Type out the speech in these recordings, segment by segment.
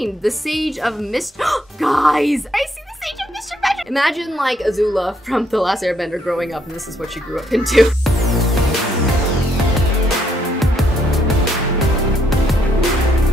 the Sage of Mist. Guys, I see the Sage of Magic. Imagine like Azula from The Last Airbender growing up and this is what she grew up into.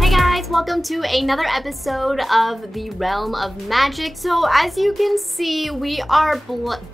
Hey guys, welcome to another episode of the Realm of Magic. So as you can see, we are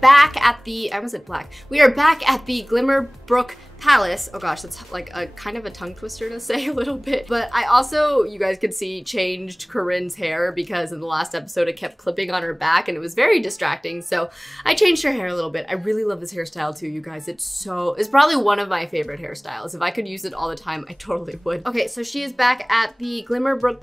back at the, I almost said black, we are back at the Glimmerbrook Palace. Oh gosh, that's like a kind of a tongue twister to say a little bit. But I also, you guys could see, changed Corinne's hair because in the last episode it kept clipping on her back and it was very distracting. So I changed her hair a little bit. I really love this hairstyle too, you guys. It's so, it's probably one of my favorite hairstyles. If I could use it all the time, I totally would. Okay, so she is back at the Glimmerbrook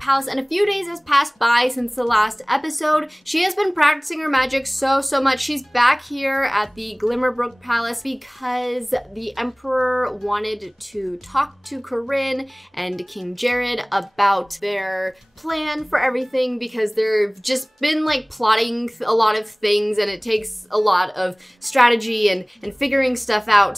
Palace and a few days has passed by since the last episode. She has been practicing her magic so, so much. She's back here at the Glimmerbrook Palace because the Emperor wanted to talk to Corinne and King Jared about their plan for everything because they've just been like plotting a lot of things and it takes a lot of strategy and, and figuring stuff out.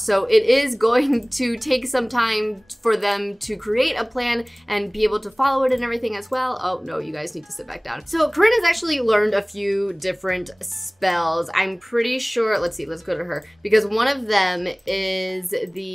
So it is going to take some time for them to create a plan and be able to follow it and everything as well. Oh no, you guys need to sit back down. So Corinne has actually learned a few different spells. I'm pretty sure, let's see, let's go to her because one of them is the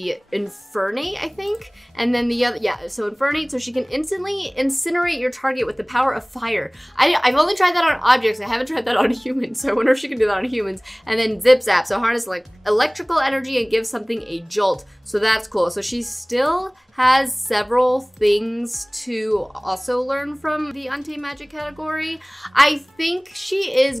Infernado, I think. And then the other, yeah, so Infernado, so she can instantly incinerate your target with the power of fire. I, I've only tried that on objects. I haven't tried that on humans, so I wonder if she can do that on humans. And then Zip Zap, so harness like electrical energy and give something a jolt. So that's cool. So she's still has several things to also learn from the Untamed Magic category. I think she is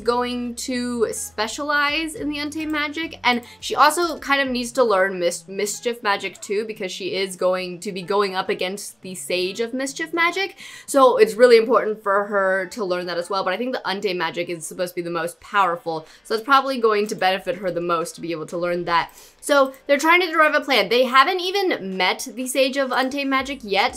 going to specialize in the Untamed Magic and she also kind of needs to learn mis Mischief Magic too because she is going to be going up against the Sage of Mischief Magic. So it's really important for her to learn that as well. But I think the Untamed Magic is supposed to be the most powerful. So it's probably going to benefit her the most to be able to learn that. So they're trying to derive a plan. They haven't even met the Sage of Untamed Magic yet,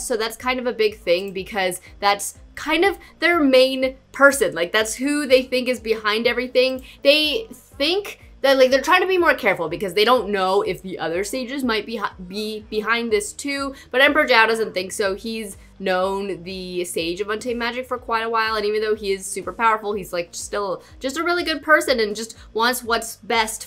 so that's kind of a big thing because that's kind of their main person. Like that's who they think is behind everything. They think that like they're trying to be more careful because they don't know if the other sages might be be behind this too. But Emperor Zhao doesn't think so. He's known the Sage of Untamed Magic for quite a while, and even though he is super powerful, he's like still just a really good person and just wants what's best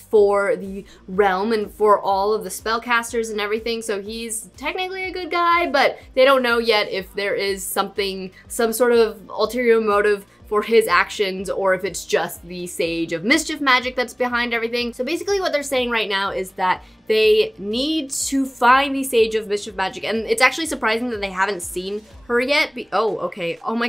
for the realm and for all of the spellcasters and everything. So he's technically a good guy, but they don't know yet if there is something, some sort of ulterior motive for his actions or if it's just the Sage of Mischief Magic that's behind everything. So basically what they're saying right now is that they need to find the Sage of Mischief Magic. And it's actually surprising that they haven't seen her yet. Be oh, okay. Oh my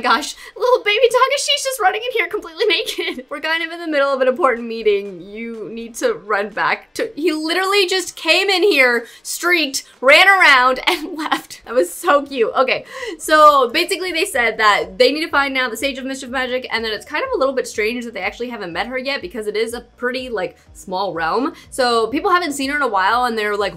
gosh. Little baby She's just running in here completely naked. We're kind of in the middle of an important meeting. You need to run back. To he literally just came in here, streaked, ran around, and left. That was so cute. Okay, so basically they said that they need to find now the Sage of Mischief Magic, and then it's kind of a little bit strange that they actually haven't met her yet because it is a pretty, like, small realm. So people haven't seen her in a while and they're like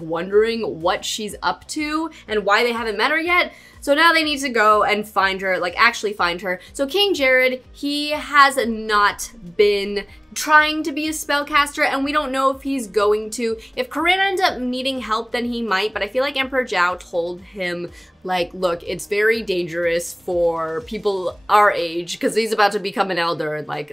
wondering what she's up to and why they haven't met her yet. So now they need to go and find her, like actually find her. So King Jared, he has not been trying to be a spellcaster and we don't know if he's going to. If Corinne ends up needing help, then he might, but I feel like Emperor Zhao told him like, look, it's very dangerous for people our age because he's about to become an elder and like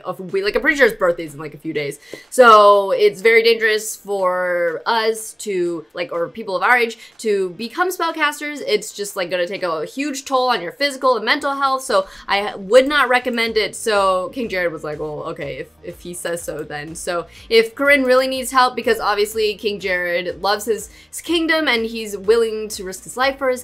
a. Like, I'm pretty sure his birthday's in like a few days. So it's very dangerous for us to like, or people of our age to become spellcasters. It's just like gonna take a huge toll on your physical and mental health. So I would not recommend it. So King Jared was like, well, okay, if, if he says so then. So if Corinne really needs help because obviously King Jared loves his, his kingdom and he's willing to risk his life for his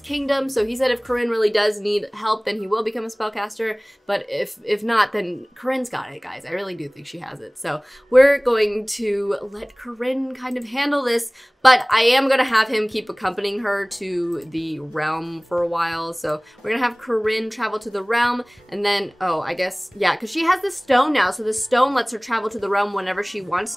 kingdom. So he said if Corinne really does need help, then he will become a spellcaster. But if if not, then Corinne's got it, guys. I really do think she has it. So we're going to let Corinne kind of handle this. But I am going to have him keep accompanying her to the realm for a while. So we're going to have Corinne travel to the realm. And then, oh, I guess, yeah, because she has the stone now. So the stone lets her travel to the realm whenever she wants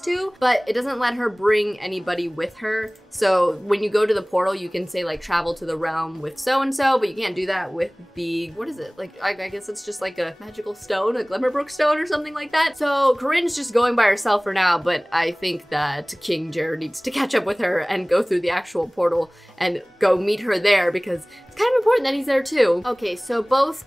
to. But it doesn't let her bring anybody with her. So when you go to the portal, you can say like travel to the realm with so-and-so. But you can't do that with the, what is it? Like, I, I guess it's just like a magical stone, a Glimmerbrook stone or something like that. So Corinne's just going by herself for now. But I think that King Jared needs to catch up with her and go through the actual portal and go meet her there because it's kind of important that he's there too. Okay, so both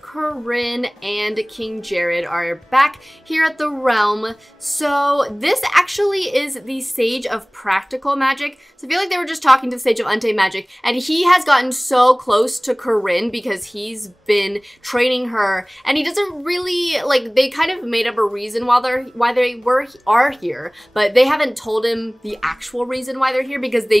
Corinne and King Jared are back here at the realm. So this actually is the Sage of Practical Magic. So I feel like they were just talking to the Sage of Untamed Magic, and he has gotten so close to Corinne because he's been training her, and he doesn't really like. They kind of made up a reason why they're why they were are here, but they haven't told him the actual reason why they're here because they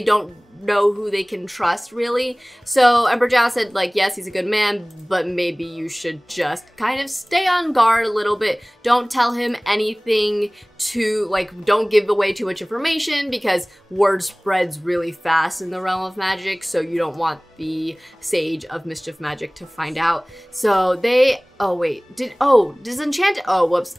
don't know who they can trust really. So Emperor Zhao said like, yes, he's a good man, but maybe you should just kind of stay on guard a little bit. Don't tell him anything to like, don't give away too much information because word spreads really fast in the realm of magic. So you don't want the Sage of Mischief Magic to find out. So they, oh wait, did, oh, does enchant, oh whoops,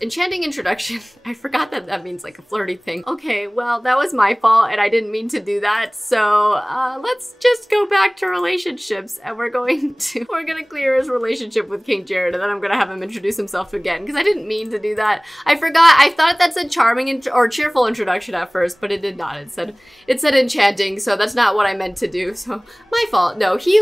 enchanting introduction. I forgot that that means like a flirty thing. Okay, well that was my fault and I didn't mean to do that. So uh, let's just go back to relationships and we're going to, we're gonna clear his relationship with King Jared and then I'm gonna have him introduce himself again because I didn't mean to do that. I forgot, I thought that said charming or cheerful introduction at first, but it did not. It said, it said enchanting, so that's not what I meant to do. So my fault. No, he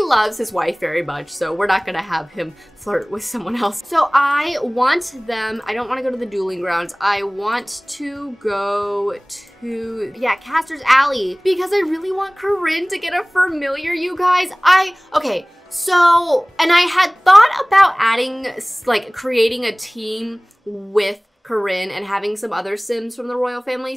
loves his wife very much, so we're not gonna have him flirt with someone else. So I want them, I don't want to go to the dueling grounds. I want to go to, yeah, Caster's Alley because I really want Corinne to get a familiar, you guys. I, okay, so, and I had thought about adding, like, creating a team with Corinne and having some other Sims from the Royal Family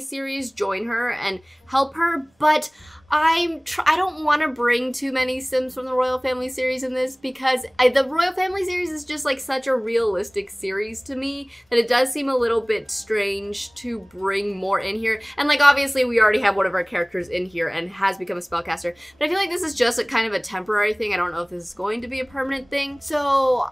series join her and help her, but I'm I don't want to bring too many Sims from the Royal Family series in this because I, the Royal Family series is just like such a realistic series to me that it does seem a little bit strange to bring more in here. And like obviously we already have one of our characters in here and has become a spellcaster, but I feel like this is just a kind of a temporary thing. I don't know if this is going to be a permanent thing. So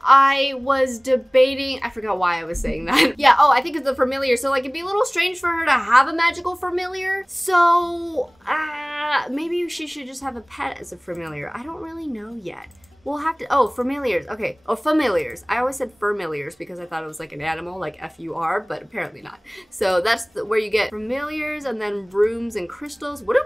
I was debating, I forgot why I was saying that. yeah, oh, I think it's the familiar. So like it'd be a little strange for her to have a magical familiar. So, uh, maybe she should just have a pet as a familiar. I don't really know yet. We'll have to, oh, familiars. Okay, oh, familiars. I always said familiars because I thought it was like an animal, like F-U-R, but apparently not. So that's the, where you get familiars and then rooms and crystals. What do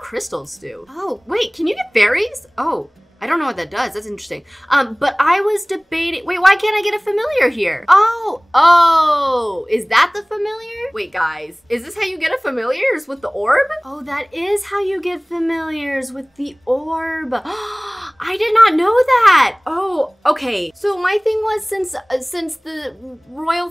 crystals do? Oh, wait, can you get fairies? Oh, I don't know what that does. That's interesting. Um, but I was debating. Wait, why can't I get a familiar here? Oh, oh, is that the familiar? Wait, guys, is this how you get a familiars with the orb? Oh, that is how you get familiars with the orb. I did not know that. Oh, okay. So my thing was since uh, since the royal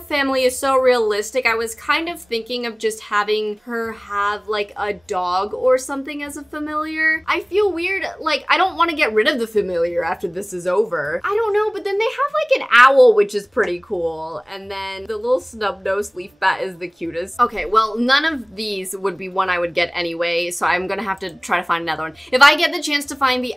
family is so realistic, I was kind of thinking of just having her have like a dog or something as a familiar. I feel weird. Like I don't want to get rid of the familiar after this is over. I don't know, but then they have like an owl, which is pretty cool. And then the little snub-nosed leaf bat is the cutest. Okay, well, none of these would be one I would get anyway, so I'm gonna have to try to find another one. If I get the chance to find the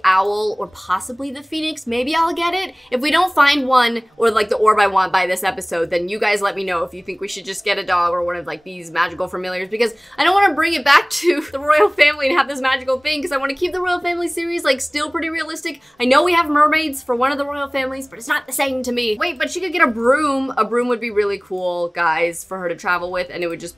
owl or possibly the phoenix, maybe I'll get it. If we don't find one or like the orb I want by this episode, then you guys let me know if you think we should just get a dog or one of like these magical familiars because I don't want to bring it back to the royal family and have this magical thing because I want to keep the royal family series like still pretty realistic I know we have mermaids for one of the royal families, but it's not the same to me. Wait, but she could get a broom. A broom would be really cool, guys, for her to travel with, and it would just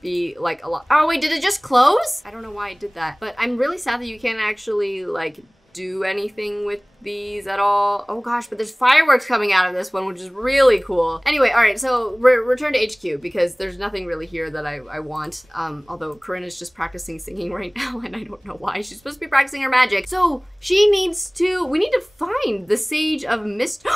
be like a lot. Oh, wait, did it just close? I don't know why it did that, but I'm really sad that you can't actually like do anything with these at all. Oh gosh, but there's fireworks coming out of this one, which is really cool. Anyway, all right, so re return to HQ because there's nothing really here that I, I want. Um, although Corinne is just practicing singing right now and I don't know why. She's supposed to be practicing her magic. So she needs to, we need to find the Sage of Mist.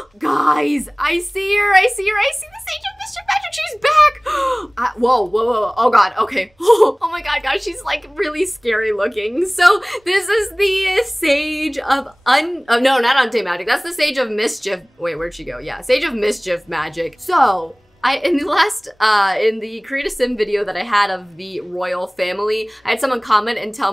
Guys, I see her, I see her, I see the Sage of Mischief Magic. She's back. Uh, whoa, whoa, whoa, oh God, okay. oh my God, guys, she's like really scary looking. So this is the Sage of Un, oh, no, no, not Untamed Magic. That's the Sage of Mischief. Wait, where'd she go? Yeah, Sage of Mischief Magic. So, I in the last uh in the create a sim video that I had of the royal family, I had someone comment and tell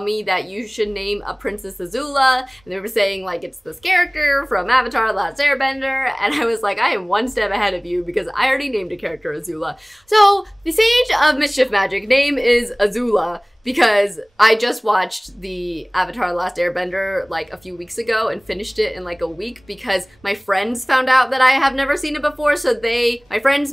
me that you should name a Princess Azula, and they were saying like it's this character from Avatar: The Last Airbender, and I was like, I am one step ahead of you because I already named a character Azula. So the Sage of Mischief Magic name is Azula, because I just watched the Avatar: Last Airbender like a few weeks ago and finished it in like a week because my friends found out that I have never seen it before, so they my friends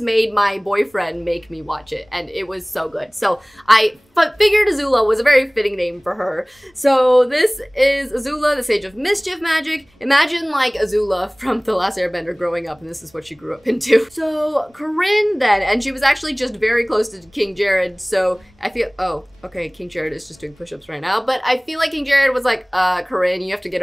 made my boyfriend make me watch it, and it was so good. So I figured Azula was a very fitting name for her. So this is Azula, the Sage of Mischief Magic. Imagine like Azula from The Last Airbender growing up, and this is what she grew up into. So Corinne then, and she was actually just very close to King Jared. so I feel, oh, okay, King Jared is just doing push-ups right now, but I feel like King Jared was like, uh, Corinne, you have to get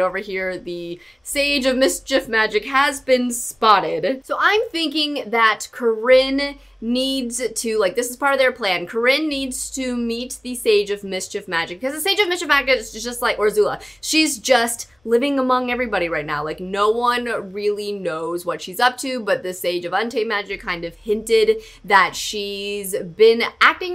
over here. The Sage of Mischief Magic has been spotted. So I'm thinking that Corinne needs to, like, this is part of their plan. Corinne needs to meet the Sage of Mischief Magic because the Sage of Mischief Magic is just like, or Zula, she's just living among everybody right now. Like, no one really knows what she's up to, but the Sage of Untamed Magic kind of hinted that she's been acting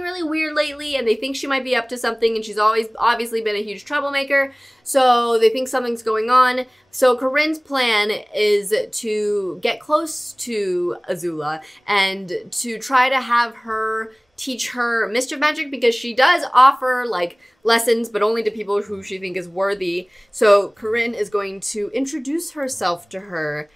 really weird lately and they think she might be up to something and she's always obviously been a huge troublemaker. So they think something's going on. So Corinne's plan is to get close to Azula and to try to have her teach her mischief magic because she does offer like lessons, but only to people who she think is worthy. So Corinne is going to introduce herself to her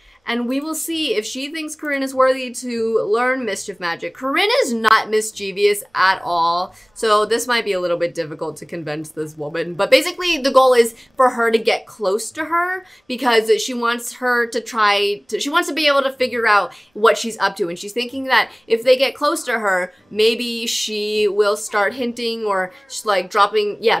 and we will see if she thinks Corinne is worthy to learn mischief magic. Corinne is not mischievous at all, so this might be a little bit difficult to convince this woman. But basically, the goal is for her to get close to her because she wants her to try to, she wants to be able to figure out what she's up to. And she's thinking that if they get close to her, maybe she will start hinting or like dropping, yeah,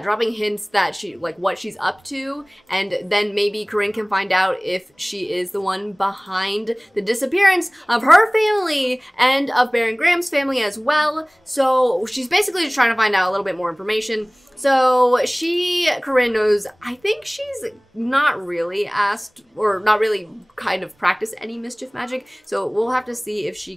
dropping hints that she, like what she's up to. And then maybe Corinne can find out if she is the one behind behind the disappearance of her family and of Baron Graham's family as well. So she's basically just trying to find out a little bit more information. So she, Corinne knows, I think she's not really asked or not really kind of practice any mischief magic. So we'll have to see if she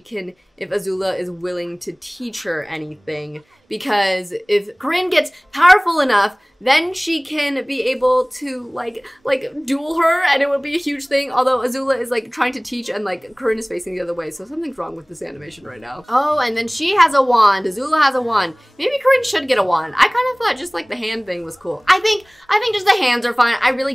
can, if Azula is willing to teach her anything because if Corinne gets powerful enough, then she can be able to like like duel her and it would be a huge thing. Although Azula is like trying to teach and like Corinne is facing the other way, so something's wrong with this animation right now. Oh, and then she has a wand. Azula has a wand. Maybe Corinne should get a wand. I kind of thought just like the hand thing was cool. I think I think just the hands are fine. I really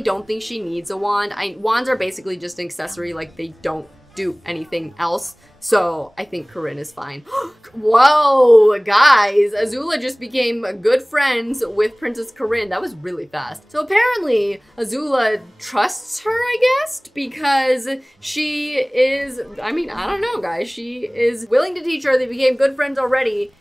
don't think she needs a wand. I wands are basically just an accessory, like they don't do anything else. So I think Corinne is fine. Whoa, guys, Azula just became good friends with Princess Corinne. That was really fast. So apparently Azula trusts her, I guess, because she is, I mean, I don't know, guys. She is willing to teach her. They became good friends already.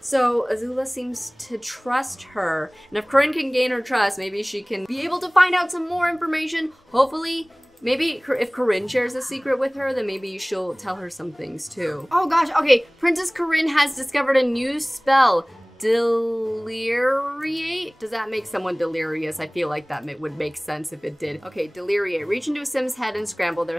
So Azula seems to trust her. And if Corinne can gain her trust, maybe she can be able to find out some more information. Hopefully Maybe if Corinne shares a secret with her, then maybe she'll tell her some things too. Oh gosh, okay. Princess Corinne has discovered a new spell. Deliriate? Does that make someone delirious? I feel like that would make sense if it did. Okay, deliriate. Reach into a Sim's head and scramble their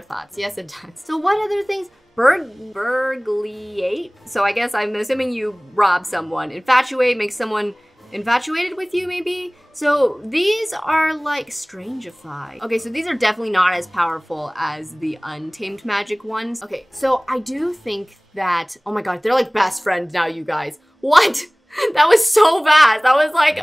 thoughts. Yes, it does. So what other things? Burg burgliate? So I guess I'm assuming you rob someone. Infatuate makes someone infatuated with you, maybe? So these are like Strangify. Okay, so these are definitely not as powerful as the Untamed Magic ones. Okay, so I do think that, oh my god, they're like best friends now, you guys. What? that was so fast. That was like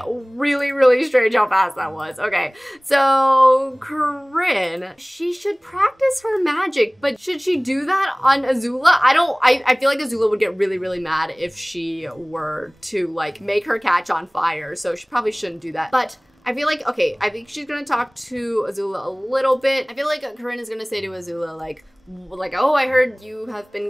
really, really strange how fast that was. Okay, so Corinne, she should practice her magic, but should she do that on Azula? I don't, I, I feel like Azula would get really, really mad if she were to like make her catch on fire. So she probably shouldn't do that. But I feel like, okay, I think she's gonna talk to Azula a little bit. I feel like Corinne is gonna say to Azula, like, like, oh, I heard you have been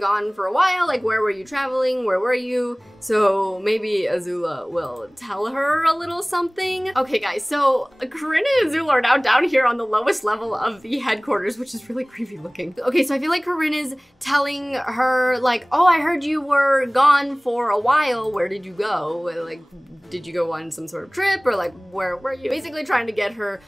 gone for a while. Like, where were you traveling? Where were you? So maybe Azula will tell her a little something. Okay, guys, so Corinne and Azula are now down here on the lowest level of the headquarters, which is really creepy looking. Okay, so I feel like Corinne is telling her, like, oh, I heard you were gone for a while. Where did you go? Like, did you go on some sort of trip? Or like, where were you? Basically trying to get her,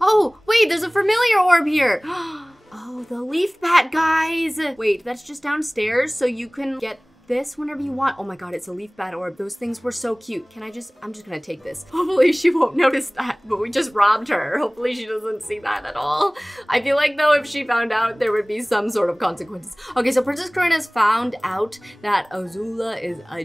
oh, wait, there's a familiar orb here. Oh, the leaf bat, guys. Wait, that's just downstairs, so you can get this whenever you want. Oh my god, it's a leaf bat orb. Those things were so cute. Can I just, I'm just gonna take this. Hopefully she won't notice that, but we just robbed her. Hopefully she doesn't see that at all. I feel like though if she found out, there would be some sort of consequences. Okay, so Princess Corinne has found out that Azula is a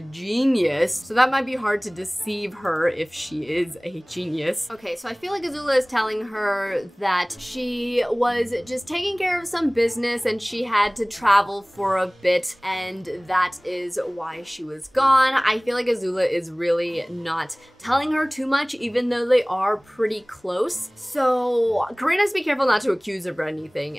genius. So that might be hard to deceive her if she is a genius. Okay, so I feel like Azula is telling her that she was just taking care of some business and she had to travel for a bit and that is why she was gone. I feel like Azula is really not telling her too much even though they are pretty close. So Corinne has to be careful not to accuse her of anything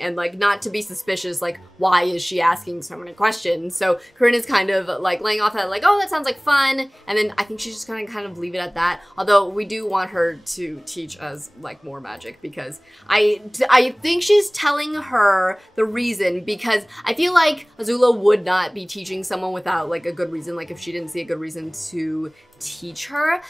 and like not to be suspicious like why is she asking so many questions. So is kind of like laying off that like oh that sounds like fun and then I think she's just gonna kind of leave it at that. Although we do want her to teach us like more magic because I I think she's telling her the reason because I feel like Azula would not be teaching someone without like a good reason like if she didn't see a good reason to teach her.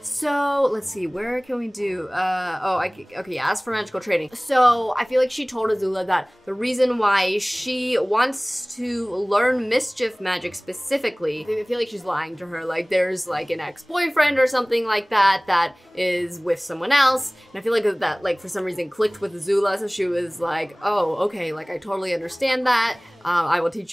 So let's see, where can we do? Uh, oh, I, okay, ask for magical training. So I feel like she told Azula that the reason why she wants to learn mischief magic specifically, I feel like she's lying to her. Like there's like an ex-boyfriend or something like that that is with someone else. And I feel like that like for some reason clicked with Azula. So she was like, oh, okay, like I totally understand that. Um, I will teach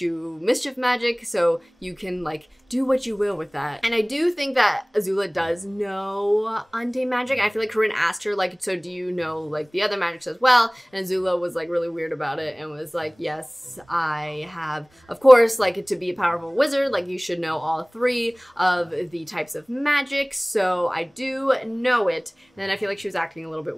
you mischief magic so you can like do what you will with that. And I do think that Azula does know Untamed magic. I feel like Corinne asked her like, so do you know like the other magics as well? And Azula was like really weird about it and was like, yes, I have. Of course, like to be a powerful wizard, like you should know all three of the types of magic. So I do know it. And then I feel like she was acting a little bit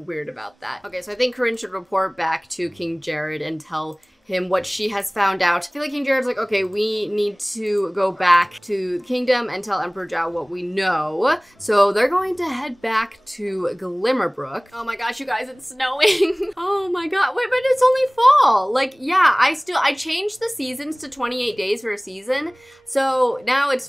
weird about that. Okay, so I think Corinne should report back to King Jared and tell him what she has found out. I feel like King Jared's like, okay, we need to go back to the kingdom and tell Emperor Zhao what we know. So they're going to head back to Glimmerbrook. Oh my gosh, you guys, it's snowing. oh my god, wait, but it's only fall. Like, yeah, I still, I changed the seasons to 28 days for a season. So now it's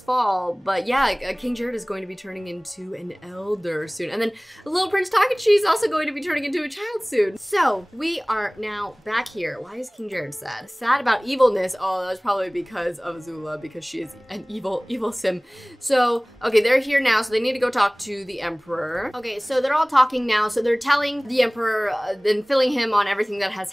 fall, but yeah, uh, King Jared is going to be turning into an elder soon. And then little Prince Takachi is also going to be turning into a child soon. So we are now back here. Why is King Jared sad. Sad about evilness. Oh, that's probably because of Zula, because she is an evil, evil sim. So, okay, they're here now, so they need to go talk to the Emperor. Okay, so they're all talking now, so they're telling the Emperor, uh, then filling him on everything that has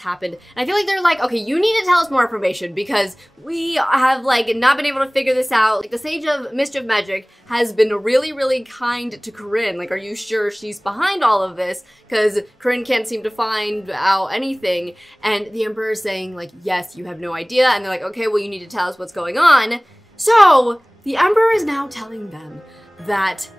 happened. And I feel like they're like, okay, you need to tell us more information because we have like not been able to figure this out. Like the Sage of Mischief Magic has been really, really kind to Corinne. Like, are you sure she's behind all of this? Because Corinne can't seem to find out anything. And the Emperor is saying, like, yes, you have no idea. And they're like, okay, well, you need to tell us what's going on. So the Emperor is now telling them that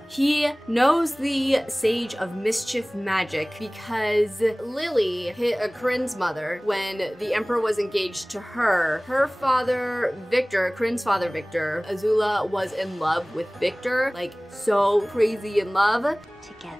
he knows the Sage of Mischief Magic because Lily, hit a mother, when the Emperor was engaged to her, her father, Victor, Corinne's father, Victor, Azula was in love with Victor, like so crazy in love. Together,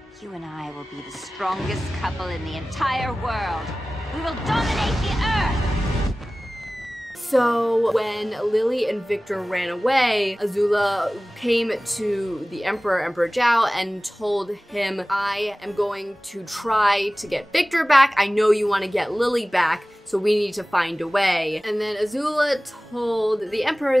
you and I will be the strongest couple in the entire world. We will dominate the Earth! So when Lily and Victor ran away, Azula came to the Emperor, Emperor Zhao, and told him, I am going to try to get Victor back. I know you want to get Lily back, so we need to find a way. And then Azula told the Emperor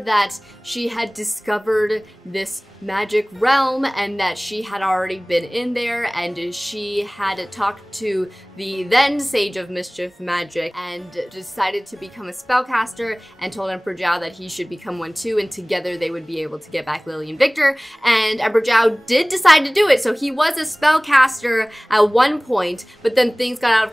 that she had discovered this magic realm and that she had already been in there and she had talked to the then Sage of Mischief Magic and decided to become a spellcaster and told Emperor Zhao that he should become one too and together they would be able to get back Lily and Victor. And Emperor Zhao did decide to do it. So he was a spellcaster at one point but then things got out of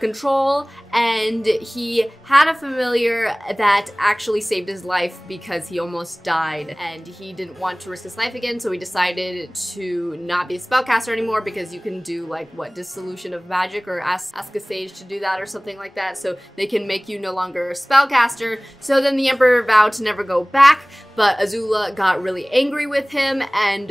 control and he had a familiar that actually saved his life because he almost died and he didn't want to risk his life again. So he decided to not be a spellcaster anymore because you can do like what dissolution of magic or ask, ask a sage to do that or something like that so they can make you no longer a spellcaster so then the emperor vowed to never go back but Azula got really angry with him and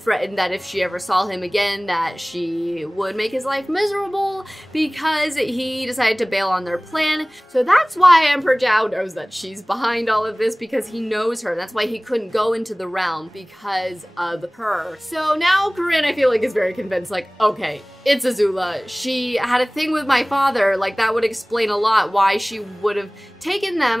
threatened that if she ever saw him again that she would make his life miserable because he decided to bail on their plan. So that's why Emperor Zhao knows that she's behind all of this because he knows her. That's why he couldn't go into the realm because of her her. So now Corinne, I feel like, is very convinced, like, okay, it's Azula. She had a thing with my father. Like, that would explain a lot why she would have taken them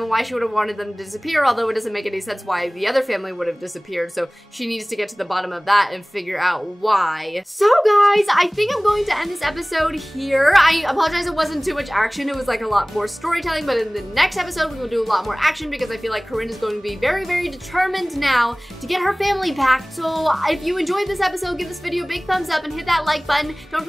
and why she would have wanted them to disappear, although it doesn't make any sense why the other family would have disappeared. So she needs to get to the bottom of that and figure out why. So guys, I think I'm going to end this episode here. I apologize it wasn't too much action. It was like a lot more storytelling, but in the next episode, we will do a lot more action because I feel like Corinne is going to be very, very determined now to get her family back. So if you enjoyed this episode, give this video a big thumbs up and hit that like button. Don't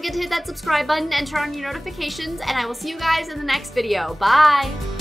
forget to hit that subscribe button and turn on your notifications, and I will see you guys in the next video. Bye!